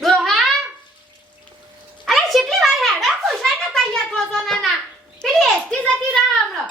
ડોહા અરે કેટલી વાર હેડો પૂછાય ને તૈયાર થો છો ના ના પેલી એસટી જતી રહે હમણાં.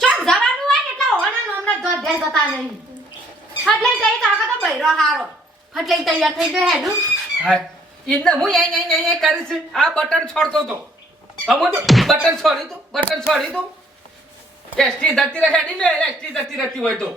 ચોક જવાનું હોય ને એટલે હોવાના નોમના દોર દે જતા નહીં ફટલે તઈ તો તો બૈરો હારો. ફટલે તૈયાર થઈ ગયો હેડું. હા યાય કરીશ આ બટન છોડતો તો. હમું તો બટન છોડી તું બટન છોડી તું. એસટી જતી રહે ને એસટી જતી રહેતી હોય તો.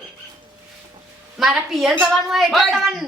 મારા પિયર જવાનું હોય એટલે તમને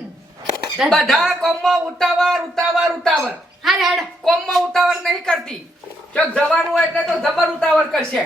બધા કોમમાં ઉતાવળ ઉતાવળ ઉતાવળ. હારે હેડ. કોમમાં ઉતાવળ નહીં કરતી. જો જવાનું હોય એટલે તો જબર ઉતાવળ કરશે.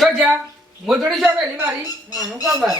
જો જા મોજડી છે પેલી મારી. મને ખબર.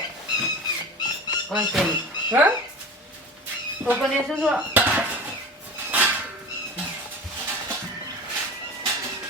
ઓકે હા? કોકોને શું જો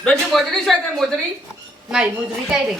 પછી મોજડી છે તે મોજડી. મારી મોજરી કઈ રહી?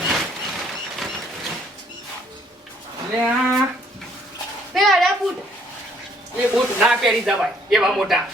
લે આ પેલા બૂટ એ બૂટ ના પહેરી જવાય એવા મોટા.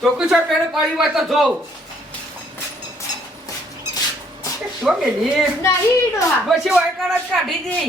ચોખ્ખું છો પહેરે પડી હોય તો જોઉં. શું મેલી નહીં ડોહા પછી વાયકણ જ કાઢી હતી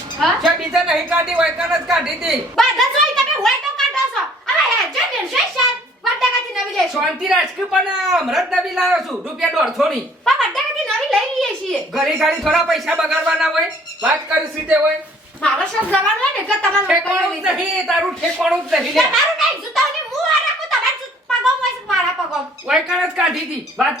હા? છે બીજા નહીં કાઢી વાયકણ જ કાઢી હતી બધા જોઈ તમે હોય તો કાઢો છો. હવે હે જે મેલ છે શાર વડ્ડાકાથી નવી લેશો શાંતિ રાજકી પણ અમરત નવી લાવ્યો છું રૂપિયા દોઢસો ની પણ વડ્ડાકાથી નવી લઈ લઈએ છીએ. ઘડી ઘડી થોડા પૈસા બગાડવાના હોય વાત કરી સીધે હોય. મારો શબ્દ જવાનું હોય ને એટલે તમારે ઠેકાણું જ નહીં તારું ઠેકાણું જ નહીં. લે મારું નહીં જૂતાઓની હું આ રાખું તમારે પગમ હોય મારા પગમ. વાયકણ જ કાઢી દી વાત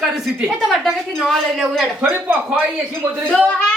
કરી સીધી. એ તો વડ્ડાકાથી નવા લઈ લેવું હેડો. થોડી પોખોઈ આવી એસી મોજરી ડોહા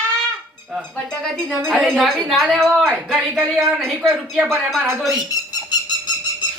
હા. વડ્ડાકાથી નવી અરે નવી ના લેવો હોય ગરી ગરી આ નહીં કોઈ રૂપિયા ભરે મારા દોરી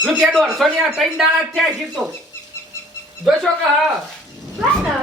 રૂપિયા દોઢસો ની આ ત્રણ દાડા થયા છે તો. જોશો કે હા?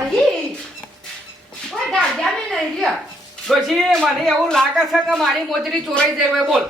નહીં. કોઈ ગાડ્યા મેં નહીં લ્યો પછી મને એવું લાગે છે કે મારી મોજરી ચોરાઈ જાય બોલ.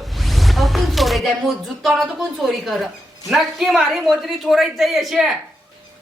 હવે કોણ ચોરાઈ જાય? જૂતો નો તો કોણ ચોરી કરે? નક્કી મારી મોજરી ચોરાઈ જઈ છે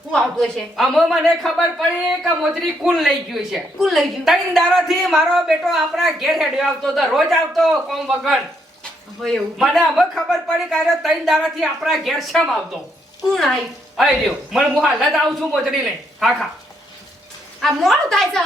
હું આવતો છે અમે મને ખબર પડી કે મોજરી કુલ લઈ ગયું છે. કુલ લઈ ગયું? ત્રણ દાડાથી મારો બેટો આપણા ઘેર હેડ્યો આવતો હતો. રોજ આવતો કોમ વગર. એવું? મને હવે ખબર પડી કે ત્રણ દાડાથી આપણા ઘેર શમ આવતો? કોણ આવી આઈ રહ્યો મને હું હાલ જ આવું છું મોજરી લઈ હા ખા. આ મોડું થાય છે.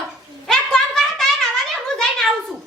એક કામ કરે તારે આવવા દે હું જઈને આવું છું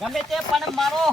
ગમે તે પણ મારો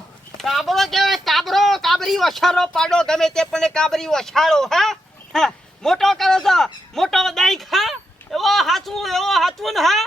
કાબરો કહેવાય કાબરો કાબરી ઓછારો પાડો, ગમે તે પણ કાબરી ઓછારો હા? મોટો કરો છો, મોટો દઈ ખા, એવો હાચવું એવો હાચવું ને, હા?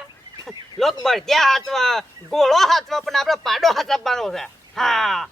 લોક બળદ્યા હાચવા, ગોળો હાચવા, પણ આપણે પાડો હાચવવાનો છે. હા,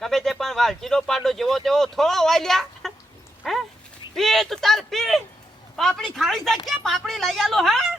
ગમે તે પણ વાલચીનો પાડો જેવો તેવો થોડો વાલ્યા. હે, પી તું તાર, પી. પાપડી ખાવી શકે પાપડી લઈ આલો, હા?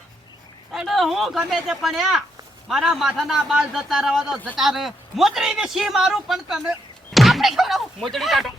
એનો હું ગમે તે પણ આ મારા માથાના બાલ જતા રહેવા તો જતા રહે. મોતરી વેસી મારું પણ તમે આપણે ખવડાવું મોજડી કાઢો.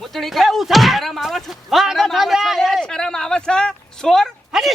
મોજડી એવું છે? શરમ આવે છે? શરમ આવે છે શરમ આવે છે? સોર?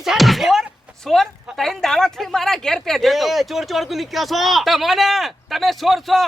સોર? સોર? ત્રણ દાડાથી મારા ઘેર એ ચોર ચોર તું નીકળ્યો છો? તમોને તમે સોર છો.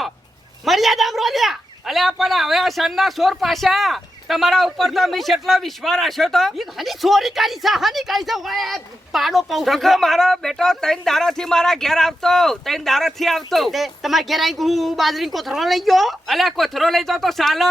મર્યાદા રોલ્યા અલ્યા પણ હવે આ સનના સોર પાછા. તમારા ઉપર તો મી કેટલો વિશ્વાસ રાખ્યો તો. હાની ચોરી કરી છે હની કરી છે. ઓય, પાડો પાઉ રખો મારો બેટો ત્રણ દાડાથી મારા ઘેર આવતો. ત્રણ દાડાથી આવતો. તમારા ઘેર આવીને હું બાજરી કોથરો લઈ ગયો. અલ્યા કોથરો લઈ તો તો સાલ?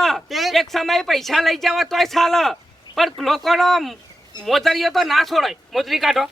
એક સમય પૈસા લઈ જાવ તોય સાલ. પણ લોકોનો મોજરીઓ તો ના છોડાય. મોજરી કાઢો.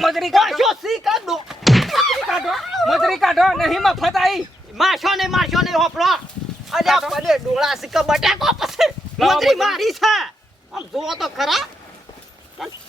મોજરી કાઢો. સી કાઢો? મોજરી કાઢો. મોજરી કાઢો. નહીં મફત આવી માશો ને માશો ને હોપડો અરે પડે ડોળા સિક્કા બટાકો પછી. મોતરી બધું. મારી છે. આમ જોવો તો ખરા.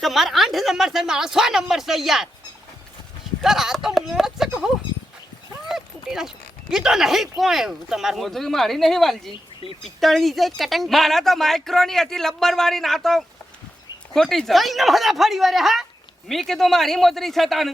તમારે આઠ નંબર છે મારા સો નંબર છે યાર. કરા તો મોડ છે કહું. ફૂટી નાખ્યો એ તો નહીં કોઈ તમારું મોજરી મારી નહીં વાલજી. પિત્તળની છે કટંગ મારા તો માઇક્રોની હતી લબ્બર વાળી ના તો ખોટી છે. કઈ ન બધા ફરી વારે હા? મી કીધું મારી મોજરી છે તાન.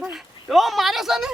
તો મારે છે ને?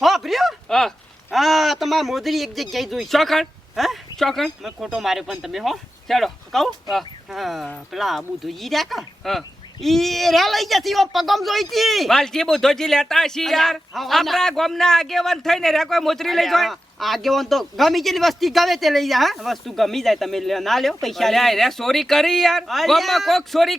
હા પ્રિય હા. હા તમાર મોદરી એક જગ્યાએ જોઈ છે. ચોકણ હે? ચોકણ મેં ખોટો માર્યો પણ તમે હો. ચાલો કહું? હા. પેલા બુધુજી રહ્યા કા હા. ઈ રે લઈ જતી ઓ પગમ જોઈ વાલજી બુધોજી લેતા હશી યાર. હા, હા, આપણા ગામના આગેવાન થઈને રે કોઈ મોજરી લઈ જાય? આગેવાન તો ગમી જેની વસ્તી ગમે તે લઈ જા હા? વસ્તુ ગમી જાય તમે લે- ના લ્યો પૈસા લે રે ચોરી કરી યાર. ગામમાં કોક ચોરી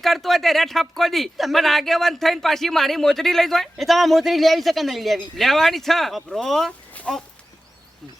કરતો હોય તે રે ઠપકો દી. પણ આગેવાન થઈને પાછી મારી મોજરી લઈ જાય? એ તમારે મોતરી લેવી છે કે નહીં લેવી? લેવાની છે.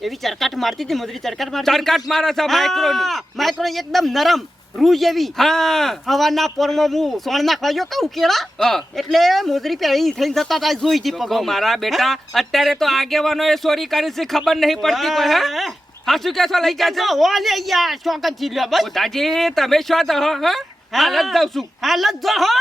એવી ચરકાટ મારતી હતી મોદરી ચરકાટ મારતી ચરકાટ મારે છે માઇક્રો માઇક્રો એકદમ નરમ રૂ જેવી હા. હવાના પોરમાં હું સોણ નાખવા ગયો કહું કેળા એટલે મોજરી પહેરી થઈને જતા તા જોઈ હતી પગો મારા બેટા અત્યારે તો આગેવાનો એ ચોરી કરી છે ખબર નહીં પડતી કોઈ હા? હા? શું કહેશો લઈ ગયા છે? ઓ લે યા શોકનથી લ્યો બસ. દાજી તમે શું તો હો હા? હાલ જ જાઉં છું. હા લજ જો હો.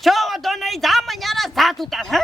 શો તો નહીં જા મજાના સાથ ઉતાર હે?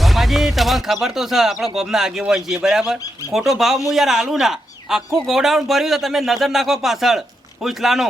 મામાજી તમને ખબર તો છે આપણો ગોમના આગેવાન છે બરાબર? ખોટો ભાવ હું યાર આલુ ના. આખું ગોડાઉન ભર્યું છે તમે નજર નાખો પાછળ. પૂછલાનો.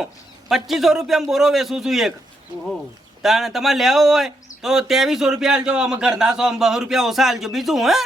પચીસો રૂપિયામાં બોરો વેચું છું એક. ઓહો. તમારે લેવો હોય તો ત્રેવીસો રૂપિયા આલજો અમે ઘરના સો બસો રૂપિયા ઓછા આલજો. બીજું હે?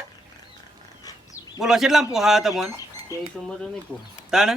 બોલો કેટલા પોહા તમને તેવીસ તો નહીં પોહા. તાણે?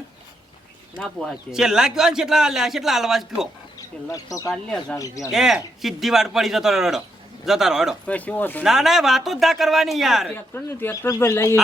ના પોહા છેલ્લા કયો ને કેટલા કેટલા આલવા છે કયો? છેલ્લા તો કાલે હજાર રૂપિયા. કે સીધી વાટ પડી જતો રડો. જતા રહો હેડો. ના ના વાતો જ ના કરવાની યાર.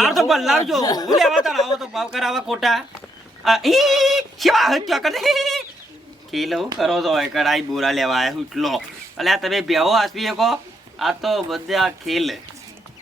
આ તો બદલાવજો હું લેવા તાર આવો તો ભાવ કરાવા ખોટા. ઈ શિવા હત્યા કર ખેલ કરો તો હોય કરાઈ બોરા લેવા આયા ઉઠલો અલ્યા તમે બેહો આસવી શકો આ તો બધા ખેલ.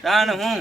તાણ હું.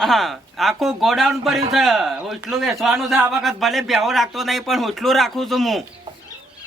હા આખું ગોડાઉન ભર્યું છે. હોટલું વેચવાનું છે. આ વખત ભલે બેહો રાખતો નહીં પણ હોટલું રાખું છું હું.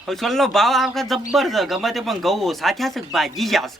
હોટલનો ભાવ આ વખત જબ્બર છે. ગમે તે પણ ઘઉં ઓછા થયા છે ભાજી જશે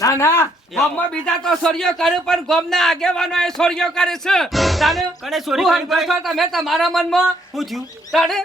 ના ના ગોમમાં બીજા તો સોરીઓ કરે પણ ગોમના આગેવાનો એ સોરીઓ કરે છે. તાને કણે ચોરી કરી? છો તમે તમારા મનમાં? શું થયું? તાને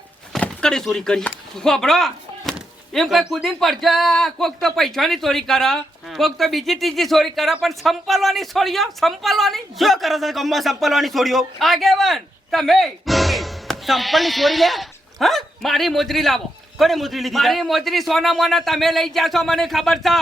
કને ચોરી કરી? ગોબડો એમ કઈ કુદીન પડશે કોક તો પૈસાની ચોરી કરે કોક તો બીજી ત્રીજી ચોરી કરે પણ સંપલવાની છોડીઓ સંપલવાની? શું કરે છે ગમમાં સંપલવાની છોડીઓ આગેવાન તમે? સંપલની ચોરી લે? હા? મારી મોજરી લાવો. કોને મોજરી લીધી મારી મોજરી સોના મોના તમે લઈ જાશો મને ખબર છે.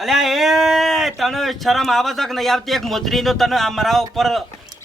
અલ્યા એ તને શરમ આવે છે કે નહીં આવતી? એક મુદ્રીનો તને અમારા ઉપર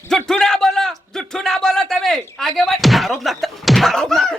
જુઠ્ઠું ના બોલો જુઠ્ઠું ના બોલો તમે. આગેવાન આરોપ નાખતા આરોપ નાખે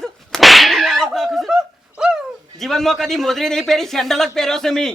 આરોપ નાખે જીવનમાં કદી મોજરી નહીં પહેરી સેન્ડલ જ પહેર્યો છે મી.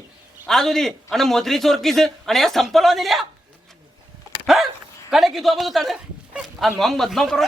આ સુધી. અને મોજરી ચોરકી છે. અને એ સંપલો નહીં લ્યા હા? કને કીધું આ બધું તને? આ નોમ બદનામ કરો?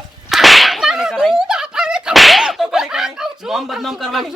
નોમ બદનામ કરવાની.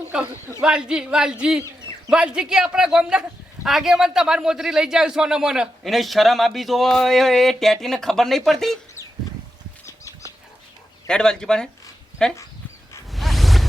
વાલજી વાલજી. વાલજી કે આપણા ગામના આગેવાન તમારી મોજરી લઈ જાય સોના મોના. એને શરમ આપી તો એ એ ટેટીને ખબર નહીં પડતી. હેડ વાલજી પાસે હે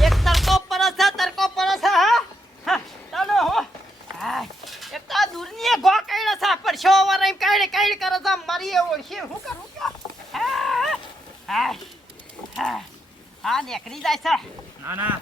એક તરકો પરસ છે તરકો પરસ છે હા? હા ચાલો હો. હા, એક તો દૂરની એ ગો કાઢે છે પર શો વર એમ કઈડે કાઢે કરે છે મારી એવો છે હું કરું? કે હા હા હા. હા નીકળી જાય છે. ના ના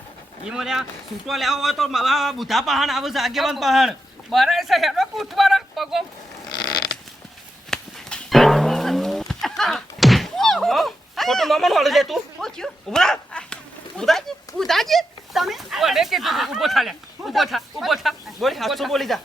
ઈ મોલ્યા સૂટો લેવો હોય તો મારા બુધા પહાણ આવું છે આગેવાન પહાણ. બરાય છે હેડો કૂટવાના પગો. ખોટું મામા વાળું છે તું. ઉભરા ઉદાજી ઉદાજી તમે? મને કીધું તું ઊભો થા લે. ઊભો થા ઊભો થા. બોલ હાથસો બોલી જા.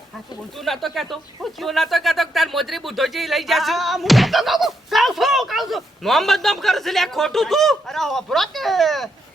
તું ના તો કહેતો. તું ના તો કહેતો કે તાર મોજરી બુદ્ધોજી લઈ જાશે. આ હું તો કહું કહું છું કહું છું. નોમ બદનામ કરે છે લે ખોટું તું. અરે હોભળો કે.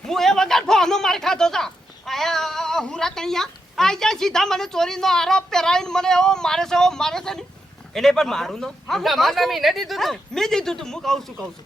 હું એ વગર ફોનો માર ખાતો હતા આયા હુરા તણિયા આઈ સીધા મને ચોરીનો આરોપ પહેરાવીને મને એવો મારે છે એવો મારે છે ને. એને પણ મારું નો? હા, હું કહું ને દીધું તું? મેં દીધું તું. હું કહું છું કહું છું.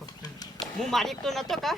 હું મારી એક તો નતો કા.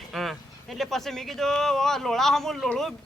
એટલે પછી મેં કીધું ઓ લોળા હમું લોળું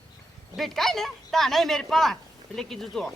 ભેટકાય ને તાને મેર પડા. એટલે કીધું તો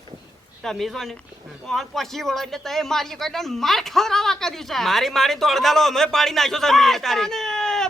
તમે છો ને ઓન પછી વળો એટલે તે મારી કોઈ માર ખવડાવવા કર્યું છે. મારી મારી તો અડધાલો અમે પાડી નાખ્યો છે મેં તારી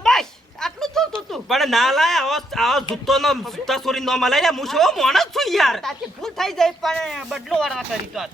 બસ. આટલું થતું તું તું. પણ ના લાય આવો આવો જૂતો નો જૂતા ચોરી નો મલાય હું શું મોણસ છું યાર? તાથી ભૂલ થઈ જાય પણ બદલો વાળવા કરી તો આ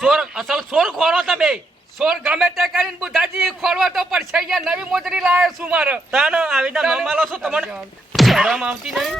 સોર અસલ સોર ખોરો તમે. સોર ગમે તે કરીને બુધાજી ખોલવા તો પડશે નવી મોજરી લાયો છું મારે. તાનો આવી છો તમને શરમ આવતી નહીં.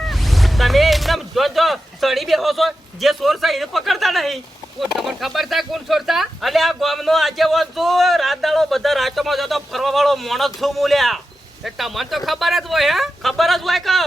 તમે એમને જો જો સડી બેહો છો જે સોર છે એને પકડતા નહીં. ઓ તમને ખબર છે કોણ સોર છે? અલે આ ગામનો આગેવાન છું રાત દાડો બધા રાતોમાં જતો ફરવા વાળો માણસ છું મૂલ્યા એ તમને તો ખબર જ હોય હે? ખબર જ હોય કે?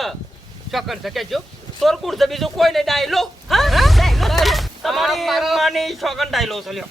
ચોકન છે કેજો સોર કુડ છે બીજું કોઈ નહીં. ડાયલો હા? તમારી મારો- માની શોગન ડાયલો છે લ્યો.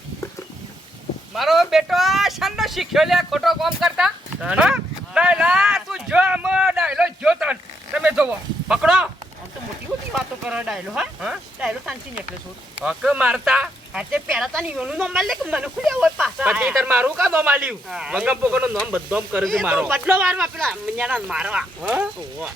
મારો બેટો આ શાનનો શીખ્યો લે ખોટો કામ કરતા? હા? ડાયલા તું જો મો ડાયલો જો તન તમે જોવો. પકડો. આમ તો મોટી મોટી વાતો કરો ડાયલો હા? હા? ડાયલો શાંતિ નીકળે છું. હક મારતા. આજે પેલા તને યોનું નામ માર લે કે મને ખુલે હોય પાછા પછી તાર મારું કા નામ આલ્યું? વગમ પોકરનો નામ બદનામ કરે છે મારો. બદલો વારવા પેલા મન્યાના મારવા. હા?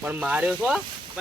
પણ માર્યો છો?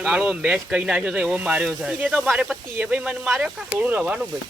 કાળો મેચ કઈ નાખ્યો છે એવો માર્યો છે. એ તો મારે પતિ એ ભાઈ મને માર્યો કા? થોડું રવાનું ભાઈ.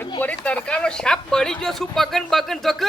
એક કોરી તરકાનો શાપ પડી ગયો છું પગન બગન. ધક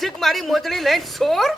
શીખ મારી મોજડી લઈને સોર.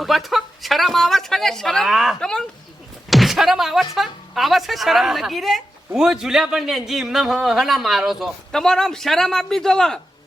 ઊભા થો. શરમ આવે છે ને? શરમ તમન શરમ આવે છે? આવે છે? શરમ લગી રે? હું ઝૂલ્યા પણ નેનજી એમને હના મારો છો. તમારો આમ શરમ આપી દો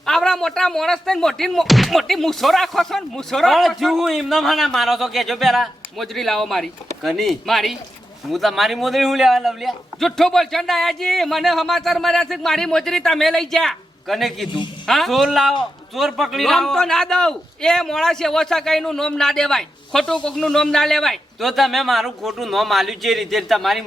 આવડા મોટા માણસ થઈને મોટી મોટી મૂછો રાખો છો ને મૂછો જુઓ એમને હના મારો છો કેજો પેલા. મોજરી લાવો મારી. કની? મારી. હું તો મારી મોજરી હું લેવા લવલ્યા જુઠ્ઠો બોલ છો ડાયાજી મને સમાચાર મળ્યા છે મારી મોજરી તમે લઈ જા કને કીધું? ચોર લાવો ચોર પકડી નોમ તો ના દઉં. એ મોડા છે ઓછા કઈ નું નોમ ના દેવાય. ખોટું કોકનું નોમ ના લેવાય. તો તમે મારું ખોટું નોમ આલ્યું છે રીતે? તમારી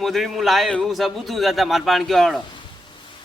મોદડી હું લાવ્યો એવું સબૂતું છે તમારે પાણ કયો હળો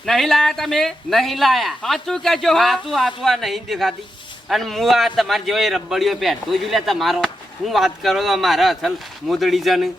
નહીં લાયા તમે? નહીં લાયા. સાચું કેજો સાચું હાચું આ નહીં દેખાતી. અને હું આ તમારી જેવો રબડીઓ પહેરતો જ લે તમારો. હું વાત કરો તો મારા અસલ મોદડી છે ને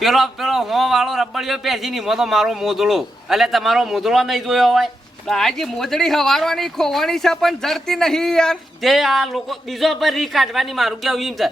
પેલો પેલો હો વાળો રબડીઓ પહેરશે નહીં મો તો મારો મોદળો. એટલે તમારો મોદળો નહીં જોયો હોય? ડાયાજી મોજડી હવારવાની ખોવાની છે પણ જરતી નહીં યાર. જે આ લોકો બીજો પર રી કાઢવાની મારું કેવું એમ છે?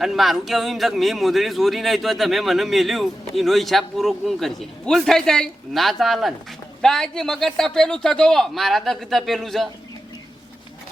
અને મારું કેવું એમ છે કે મેં મોજડી ચોરી નહીં તો તમે મને મેલ્યું. એનો હિસાબ પૂરો કોણ કરશે? ભૂલ થઈ જાય. ના ચાલે ને. ડાયાજી મગજ તપેલું છે જોવો મારા દખતા પેલું છે.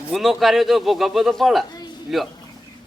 ગુનો કર્યો તો ભોગવવો તો પડે. લ્યો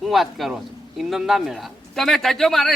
હું વાત કરો છું. એમને ના મેળા તમે જજો મારે.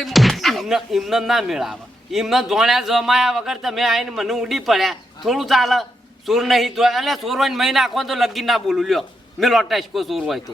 એમને એમને ના મેળાવે. એમને જોણ્યા જમાયા વગર તમે આવીને મને ઉડી પડ્યા. થોડું ચાલે. ચોર નહીં તો એટલે ચોર હોય ને મહી નાખો તો લગી ના બોલું. લ્યો મેં લોટાઈશ કો ચોર હોય તો.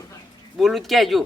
બોલું જ કહેજો.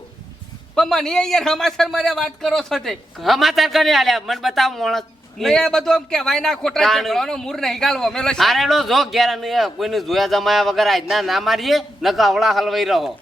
પણ મને યાર હમાસર મારે વાત કરો છો તે. હમાસર કરી આલ્યા? મને બતાવ માણસ. એ બધું આમ કહેવાય ના ખોટા. ઝઘડાનો મૂર નહીં ગાલવો મેલો છે. જો ઘેર અને કોઈને જોયા જમાયા વગર આજ ના ના મારીએ નકા અવળા હલવાઈ રહો.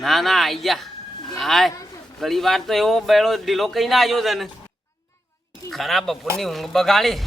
ના ના આઈ જા. હાય. ઘણી વાર તો એવો બેડો ઢીલો કઈ ના. આવ્યો ખરાબ બપોરની ઊંઘ બગાડી.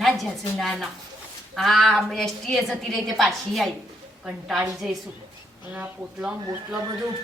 ના જશું ના ના. આ એસટી એ જતી રહી તે પાછી આવી કંટાળી જઈશું. અને આ પોટલો ને બોટલો બધું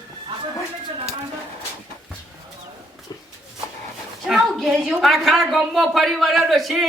ચલાવ ઘેર જેવું આખા ગામમાં ફરી વળેલો છે.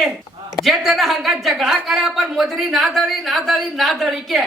જે તેના હંગાત ઝઘડા કર્યા પણ મોજરી ના દળી ના દળી ના દળી કે.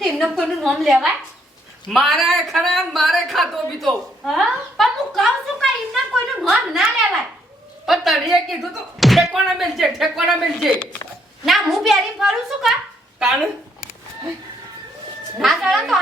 તેમને કોઈનું નામ લેવાય? મારે ખરા મારે ખાતો બીતો હા પણ હું કહું છું કે એમને કોઈનું નામ ના લેવાય. પણ તળીએ કીધું તો ઠેકોણા મેલજે ઠેકોણા મેલજે. ના હું પહેરી ફરું છું કા તાણ ના ચડે તો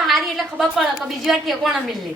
ખબર કે બીજી વાર ઠેકોણા મિલ લે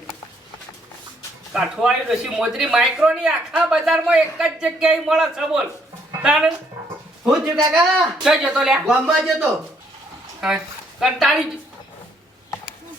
કાઠો આવી પછી મોજરી માઇક્રો ની આખા બજારમાં એક જ જગ્યાએ મળે છે બોલ. તાણ હું થયું કાકા? જઈ જતો લ્યા. ગામમાં જતો. હા, કંટાળી જ-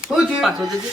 શું પાછો જજે.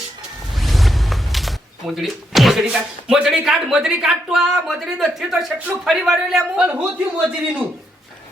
મોજડી મોજડી કાઢ મોજડી કાઢ મોજડી કાઢ તો આ. મોજડી નથી તો છેટલું ફરી વાળ્યો લે હું. પણ હું થયું મોજરીનું?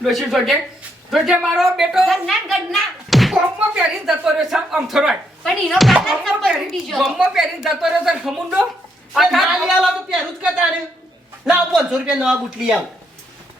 ડોશી જોજે જોજે મારો બેટો. ગન્ના ગડના ગોમમાં પહેરીને જતો રહ્યો છે આમ થોડો પણ કાકા ચપ્પલ તૂટી ગયો. ગોમમાં પહેરીને જતો રહ્યો છે હમુંડો? આખા લઈ આલો તો પહેરું જ કરતા ને. લાવ પાંચસો રૂપિયા નવા બૂટ લઈ આવ.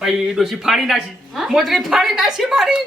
ભાઈ ડોશી ફાડી નાખી. હા? મોજડી ફાડી નાખી મારી.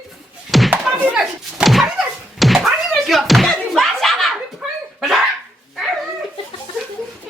ફાડી નાખી. ફાડી નાખી. ફાડી નાખી.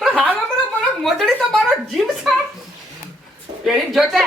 બસ હાલ હમણાં મારો મોજડી તો મારો જીવ છે. પેલી જોતે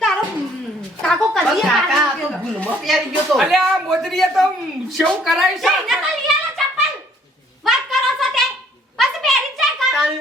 તારો કાકો કદી કાકા તો ભૂલમાં પહેરી ગયો તો. અલે આ તો શેવ કરાય છે એને તો લઈ આલો ચપ્પલ વાત કરો છો તે પછી પહેરી જાય કા તાણે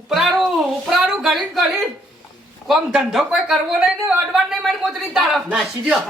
ઉપરારું ઉપરારું ગળી ગળી કોમ ધંધો કોઈ કરવો નહીં ને અડવાન નહીં મારી મોતરી તારો ના સીધો.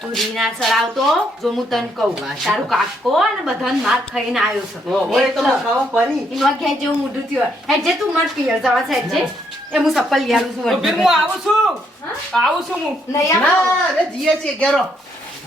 તું રીના ચડાવતો જો હું તને કહું તારું કાકો અને બધાને માર ખાઈને આવ્યો છે. ઓય તો. ખાવા પરી એમાં કે જેવું મોઢું થયું હોય. હે જે તું માર પિયર જવા છે જે. એ હું સપ્પલ લઈ આલું છું તો ફિર હું આવું છું? હા? આવું છું હું. નહીં આવો. ના હવે જીએ છે ઘેરો.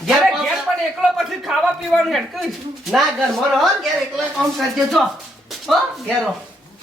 ઘેર ઘેર પણ એકલો પછી ખાવા પીવાનું હેડકું. ના ઘર મોરો હો ઘેર એકલા કામ કરજો જો. હો ઘેરો.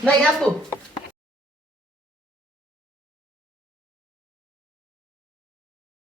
નહીં આપું